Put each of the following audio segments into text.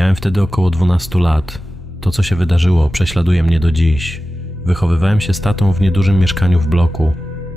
Miałem wtedy około 12 lat. To, co się wydarzyło, prześladuje mnie do dziś. Wychowywałem się z tatą w niedużym mieszkaniu w bloku.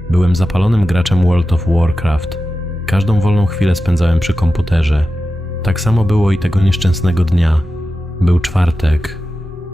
Byłem zapalonym graczem World of Warcraft. Każdą wolną chwilę spędzałem przy komputerze. Tak samo było i tego nieszczęsnego dnia. Był czwartek.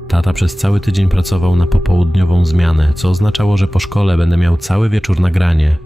Tata przez cały tydzień pracował na popołudniową zmianę, co oznaczało, że po szkole będę miał cały wieczór na granie.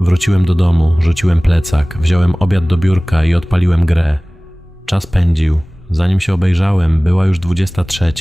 Wróciłem do domu, rzuciłem plecak, wziąłem obiad do biurka i odpaliłem grę. Czas pędził. Zanim się obejrzałem, była już 23.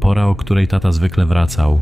Pora, o której tata zwykle wracał.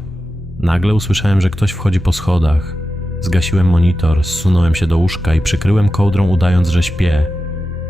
Nagle usłyszałem, że ktoś wchodzi po schodach. Zgasiłem monitor, zsunąłem się do łóżka i przykryłem kołdrą, udając, że śpię.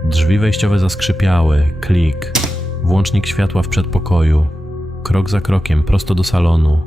Drzwi wejściowe zaskrzypiały, klik. Włącznik światła w przedpokoju. Krok za krokiem, prosto do salonu.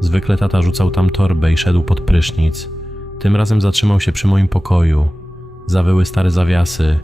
Zwykle tata rzucał tam torbę i szedł pod prysznic. Tym razem zatrzymał się przy moim pokoju. Zawyły stare zawiasy.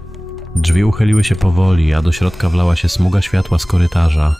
Drzwi uchyliły się powoli, a do środka wlała się smuga światła z korytarza.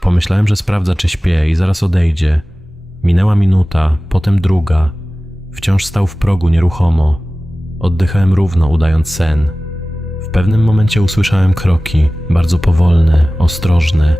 Pomyślałem, że sprawdza, czy śpię i zaraz odejdzie. Minęła minuta, potem druga. Wciąż stał w progu nieruchomo. Oddychałem równo, udając sen. W pewnym momencie usłyszałem kroki, bardzo powolne, ostrożne.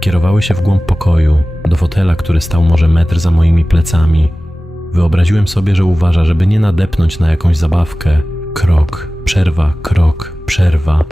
Kierowały się w głąb pokoju, do fotela, który stał może metr za moimi plecami. Wyobraziłem sobie, że uważa, żeby nie nadepnąć na jakąś zabawkę. Krok, przerwa, krok, przerwa.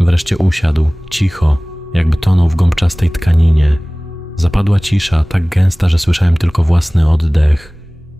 Wreszcie usiadł, cicho, jakby tonął w gąbczastej tkaninie. Zapadła cisza, tak gęsta, że słyszałem tylko własny oddech.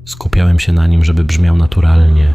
Skupiałem się na nim, żeby brzmiał naturalnie.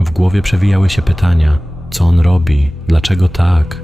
W głowie przewijały się pytania: co on robi, dlaczego tak?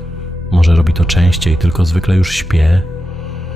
Może robi to częściej, tylko zwykle już śpię?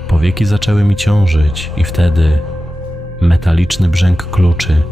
Powieki zaczęły mi ciążyć, i wtedy metaliczny brzęk kluczy.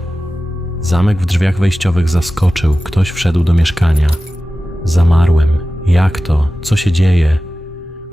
Zamek w drzwiach wejściowych zaskoczył, ktoś wszedł do mieszkania. Zamarłem. Jak to? Co się dzieje?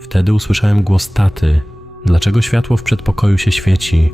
Wtedy usłyszałem głos taty. Dlaczego światło w przedpokoju się świeci?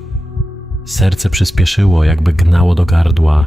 Serce przyspieszyło, jakby gnało do gardła.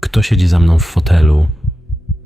Kto siedzi za mną w fotelu?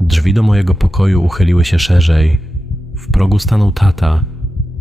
Drzwi do mojego pokoju uchyliły się szerzej. W progu stanął tata,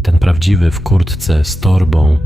ten prawdziwy w kurtce z torbą.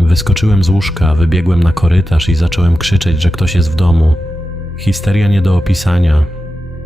Wyskoczyłem z łóżka, wybiegłem na korytarz i zacząłem krzyczeć, że ktoś jest w domu. Histeria nie do opisania.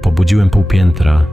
Pobudziłem pół piętra.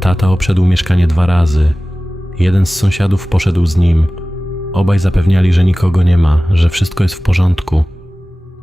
Tata obszedł mieszkanie dwa razy. Jeden z sąsiadów poszedł z nim. Obaj zapewniali, że nikogo nie ma, że wszystko jest w porządku.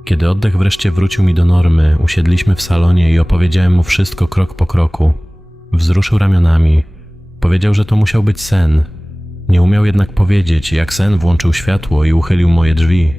Kiedy oddech wreszcie wrócił mi do normy, usiedliśmy w salonie i opowiedziałem mu wszystko krok po kroku. Wzruszył ramionami. Powiedział, że to musiał być sen. Nie umiał jednak powiedzieć, jak sen włączył światło i uchylił moje drzwi.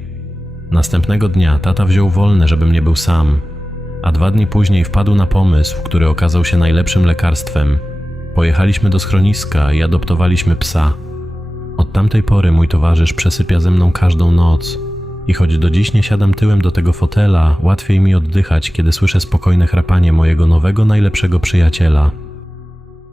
Następnego dnia tata wziął wolne, żebym nie był sam, a dwa dni później wpadł na pomysł, który okazał się najlepszym lekarstwem. Pojechaliśmy do schroniska i adoptowaliśmy psa. Od tamtej pory mój towarzysz przesypia ze mną każdą noc. I choć do dziś nie siadam tyłem do tego fotela, łatwiej mi oddychać, kiedy słyszę spokojne chrapanie mojego nowego, najlepszego przyjaciela.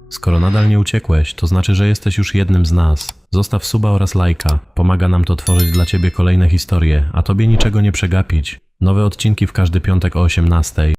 Skoro nadal nie uciekłeś, to znaczy, że jesteś już jednym z nas. Zostaw suba oraz lajka. Pomaga nam to tworzyć dla ciebie kolejne historie, a tobie niczego nie przegapić. Nowe odcinki w każdy piątek o 18.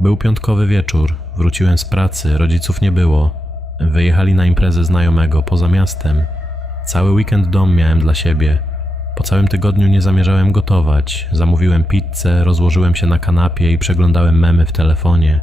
Był piątkowy wieczór. Wróciłem z pracy, rodziców nie było. Wyjechali na imprezę znajomego poza miastem. Cały weekend dom miałem dla siebie. Po całym tygodniu nie zamierzałem gotować. Zamówiłem pizzę, rozłożyłem się na kanapie i przeglądałem memy w telefonie.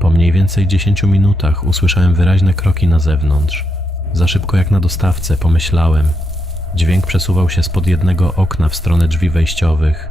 Po mniej więcej 10 minutach usłyszałem wyraźne kroki na zewnątrz. Za szybko jak na dostawcę, pomyślałem. Dźwięk przesuwał się spod jednego okna w stronę drzwi wejściowych.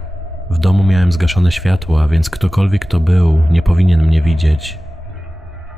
W domu miałem zgaszone światła, więc ktokolwiek to był, nie powinien mnie widzieć.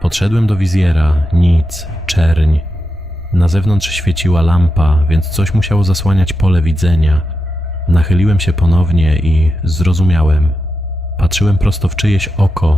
Podszedłem do wizjera, nic, czerń. Na zewnątrz świeciła lampa, więc coś musiało zasłaniać pole widzenia. Nachyliłem się ponownie i zrozumiałem. Patrzyłem prosto w czyjeś oko.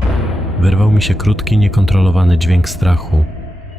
Wyrwał mi się krótki, niekontrolowany dźwięk strachu.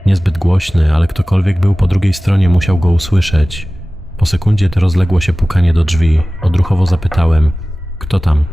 Niezbyt głośny, ale ktokolwiek był po drugiej stronie musiał go usłyszeć. Po sekundzie rozległo się pukanie do drzwi. Odruchowo zapytałem: Kto tam?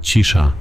Cisza.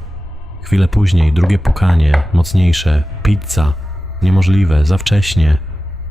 Chwilę później drugie pukanie, mocniejsze. Pizza. Niemożliwe, za wcześnie.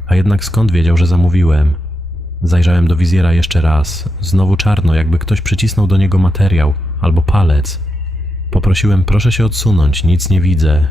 A jednak skąd wiedział, że zamówiłem? Zajrzałem do wizjera jeszcze raz. Znowu czarno, jakby ktoś przycisnął do niego materiał albo palec. Poprosiłem, proszę się odsunąć, nic nie widzę.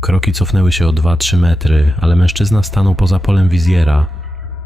Kroki cofnęły się o 2-3 metry, ale mężczyzna stanął poza polem wizjera.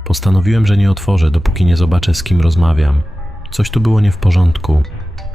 Postanowiłem, że nie otworzę, dopóki nie zobaczę, z kim rozmawiam. Coś tu było nie w porządku.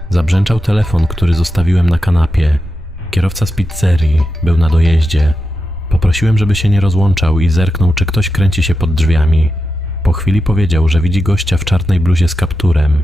Zabrzęczał telefon, który zostawiłem na kanapie. Kierowca z pizzerii był na dojeździe. Poprosiłem, żeby się nie rozłączał i zerknął, czy ktoś kręci się pod drzwiami. Po chwili powiedział, że widzi gościa w czarnej bluzie z kapturem.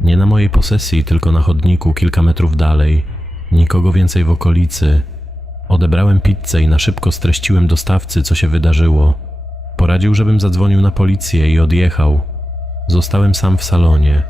Nie na mojej posesji, tylko na chodniku kilka metrów dalej. Nikogo więcej w okolicy. Odebrałem pizzę i na szybko streściłem dostawcy, co się wydarzyło. Poradził, żebym zadzwonił na policję i odjechał. Zostałem sam w salonie.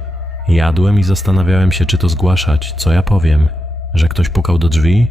Jadłem i zastanawiałem się, czy to zgłaszać. Co ja powiem? Że ktoś pukał do drzwi?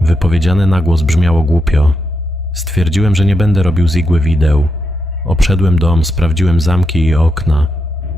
Wypowiedziane na głos brzmiało głupio. Stwierdziłem, że nie będę robił z igły wideł. Obszedłem dom, sprawdziłem zamki i okna.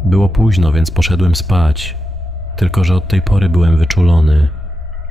Było późno, więc poszedłem spać. Tylko, że od tej pory byłem wyczulony.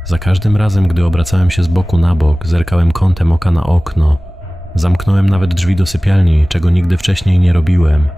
Za każdym razem, gdy obracałem się z boku na bok, zerkałem kątem oka na okno. Zamknąłem nawet drzwi do sypialni, czego nigdy wcześniej nie robiłem.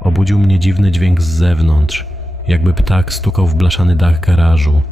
Obudził mnie dziwny dźwięk z zewnątrz, jakby ptak stukał w blaszany dach garażu.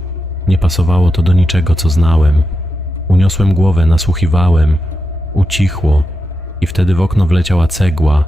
Nie pasowało to do niczego, co znałem. Uniosłem głowę, nasłuchiwałem. Ucichło i wtedy w okno wleciała cegła.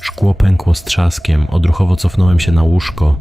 Szkło pękło z trzaskiem, odruchowo cofnąłem się na łóżko.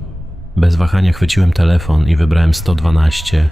Bez wahania chwyciłem telefon i wybrałem 112.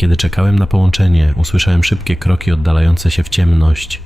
Kiedy czekałem na połączenie, usłyszałem szybkie kroki oddalające się w ciemność.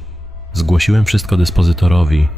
Zgłosiłem wszystko dyspozytorowi.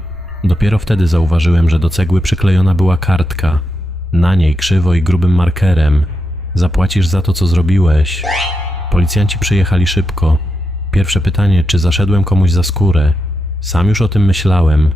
Dopiero wtedy zauważyłem, że do cegły przyklejona była kartka. Na niej krzywo i grubym markerem. Zapłacisz za to, co zrobiłeś. Policjanci przyjechali szybko. Pierwsze pytanie, czy zaszedłem komuś za skórę. Sam już o tym myślałem.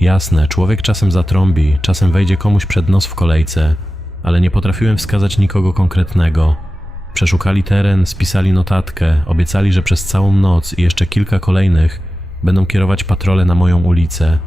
Jasne, człowiek czasem zatrąbi, czasem wejdzie komuś przed nos w kolejce, ale nie potrafiłem wskazać nikogo konkretnego. Przeszukali teren, spisali notatkę, obiecali, że przez całą noc i jeszcze kilka kolejnych będą kierować patrole na moją ulicę.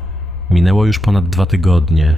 Minęło już ponad dwa tygodnie.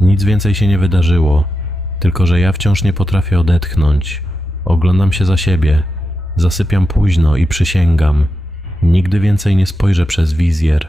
Nic więcej się nie wydarzyło, tylko że ja wciąż nie potrafię odetchnąć. Oglądam się za siebie. Zasypiam późno i przysięgam. Nigdy więcej nie spojrzę przez wizjer.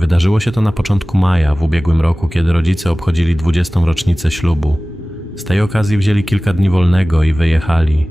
Wydarzyło się to na początku maja w ubiegłym roku, kiedy rodzice obchodzili 20. rocznicę ślubu. Z tej okazji wzięli kilka dni wolnego i wyjechali.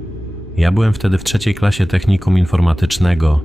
Ja byłem wtedy w trzeciej klasie technikum informatycznego.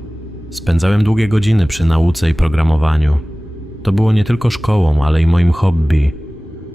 Spędzałem długie godziny przy nauce i programowaniu. To było nie tylko szkołą, ale i moim hobby.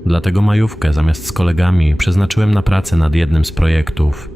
Dlatego majówkę zamiast z kolegami przeznaczyłem na pracę nad jednym z projektów.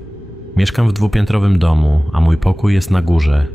Mieszkam w dwupiętrowym domu, a mój pokój jest na górze.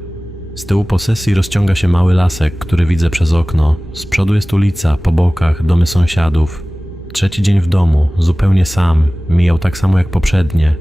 Z tyłu posesji rozciąga się mały lasek, który widzę przez okno. Z przodu jest ulica, po bokach domy sąsiadów. Trzeci dzień w domu, zupełnie sam, mijał tak samo jak poprzednie.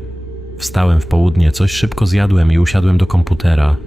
Wstałem w południe, coś szybko zjadłem i usiadłem do komputera.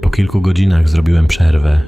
Po kilku godzinach zrobiłem przerwę.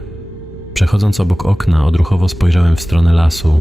Przechodząc obok okna, odruchowo spojrzałem w stronę lasu.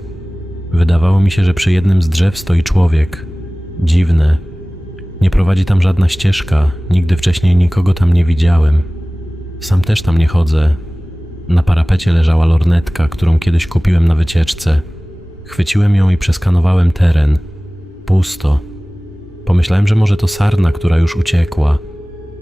Wydawało mi się, że przy jednym z drzew stoi człowiek. Dziwne. Nie prowadzi tam żadna ścieżka, nigdy wcześniej nikogo tam nie widziałem. Sam też tam nie chodzę. Na parapecie leżała lornetka, którą kiedyś kupiłem na wycieczce. Chwyciłem ją i przeskanowałem teren. Pusto. Pomyślałem, że może to sarna, która już uciekła.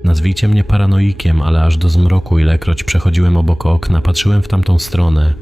Nazwijcie mnie paranoikiem, ale aż do zmroku, ilekroć przechodziłem obok okna, patrzyłem w tamtą stronę.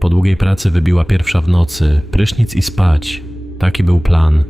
Po długiej pracy wybiła pierwsza w nocy, prysznic i spać. Taki był plan.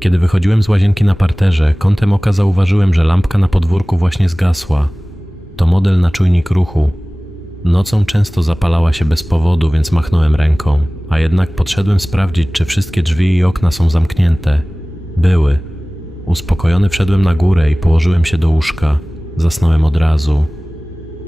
Kiedy wychodziłem z łazienki na parterze, kątem oka zauważyłem, że lampka na podwórku właśnie zgasła. To model na czujnik ruchu. Nocą często zapalała się bez powodu, więc machnąłem ręką, a jednak podszedłem sprawdzić, czy wszystkie drzwi i okna są zamknięte. Były. Uspokojony wszedłem na górę i położyłem się do łóżka. Zasnąłem od razu.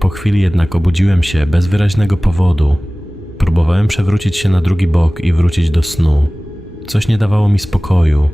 Po chwili jednak obudziłem się bez wyraźnego powodu. Próbowałem przewrócić się na drugi bok i wrócić do snu. Coś nie dawało mi spokoju.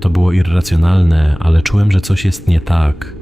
To było irracjonalne, ale czułem, że coś jest nie tak.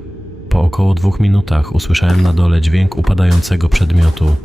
Po około dwóch minutach usłyszałem na dole dźwięk upadającego przedmiotu.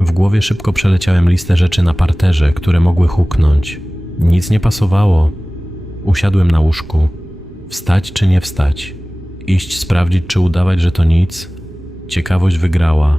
W głowie szybko przeleciałem listę rzeczy na parterze, które mogły huknąć. Nic nie pasowało. Usiadłem na łóżku. Wstać czy nie wstać? Iść sprawdzić, czy udawać, że to nic? Ciekawość wygrała.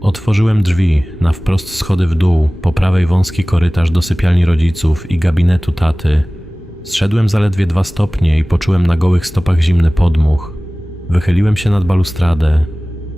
Otworzyłem drzwi, na wprost schody w dół, po prawej wąski korytarz do sypialni rodziców i gabinetu taty. Zszedłem zaledwie dwa stopnie i poczułem na gołych stopach zimny podmuch. Wychyliłem się nad balustradę.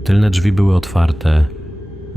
Tylne drzwi były otwarte.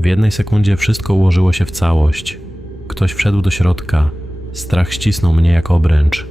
W jednej sekundzie wszystko ułożyło się w całość. Ktoś wszedł do środka. Strach ścisnął mnie jak obręcz.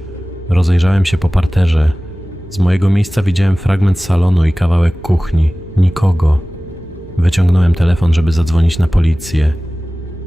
Rozejrzałem się po parterze. Z mojego miejsca widziałem fragment salonu i kawałek kuchni. Nikogo. Wyciągnąłem telefon, żeby zadzwonić na policję.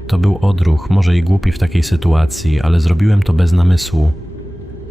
To był odruch, może i głupi w takiej sytuacji, ale zrobiłem to bez namysłu.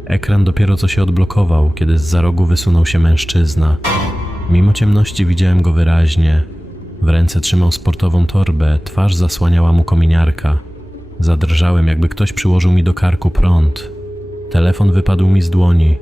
Ekran dopiero co się odblokował, kiedy z za rogu wysunął się mężczyzna. Mimo ciemności widziałem go wyraźnie. W ręce trzymał sportową torbę, twarz zasłaniała mu kominiarka. Zadrżałem, jakby ktoś przyłożył mi do karku prąd. Telefon wypadł mi z dłoni.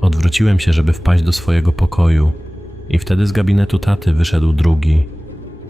Odwróciłem się, żeby wpaść do swojego pokoju, i wtedy z gabinetu taty wyszedł drugi.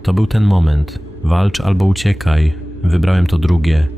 To był ten moment. Walcz albo uciekaj. Wybrałem to drugie.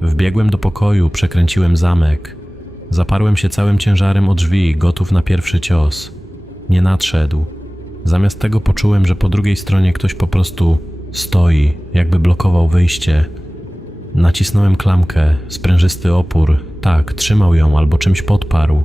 Wbiegłem do pokoju, przekręciłem zamek. Zaparłem się całym ciężarem o drzwi, gotów na pierwszy cios. Nie nadszedł. Zamiast tego poczułem, że po drugiej stronie ktoś po prostu stoi, jakby blokował wyjście. Nacisnąłem klamkę, sprężysty opór, tak, trzymał ją albo czymś podparł.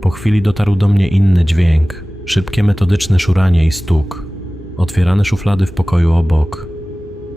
Po chwili dotarł do mnie inny dźwięk, szybkie metodyczne szuranie i stuk. Otwierane szuflady w pokoju obok.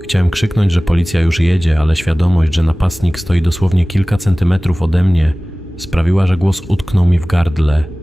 Chciałem krzyknąć, że policja już jedzie, ale świadomość, że napastnik stoi dosłownie kilka centymetrów ode mnie, sprawiła, że głos utknął mi w gardle.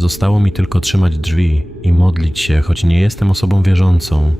Zostało mi tylko trzymać drzwi i modlić się, choć nie jestem osobą wierzącą.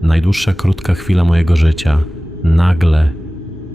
Najdłuższa krótka chwila mojego życia. Nagle.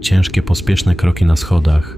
Ciężkie, pospieszne kroki na schodach.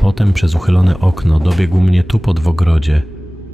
Potem przez uchylone okno dobiegł mnie tupot w ogrodzie.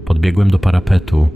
Podbiegłem do parapetu.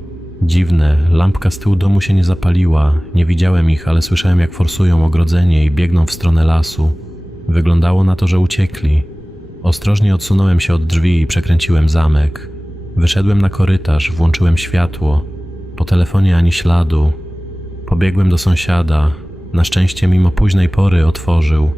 Dziwne, lampka z tyłu domu się nie zapaliła. Nie widziałem ich, ale słyszałem jak forsują ogrodzenie i biegną w stronę lasu. Wyglądało na to, że uciekli. Ostrożnie odsunąłem się od drzwi i przekręciłem zamek. Wyszedłem na korytarz, włączyłem światło. Po telefonie ani śladu. Pobiegłem do sąsiada. Na szczęście, mimo późnej pory, otworzył.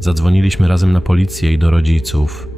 Zadzwoniliśmy razem na policję i do rodziców.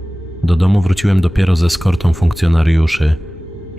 Do domu wróciłem dopiero ze eskortą funkcjonariuszy.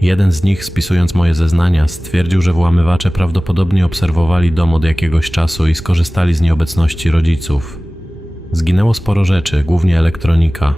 Jeden z nich, spisując moje zeznania, stwierdził, że włamywacze prawdopodobnie obserwowali dom od jakiegoś czasu i skorzystali z nieobecności rodziców. Zginęło sporo rzeczy, głównie elektronika.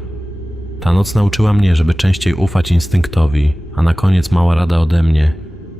Ta noc nauczyła mnie, żeby częściej ufać instynktowi, a na koniec mała rada ode mnie.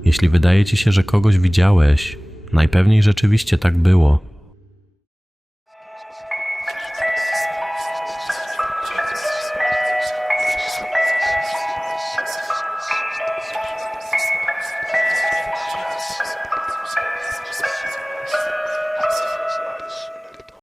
Jeśli wydaje ci się, że kogoś widziałeś, najpewniej rzeczywiście tak było,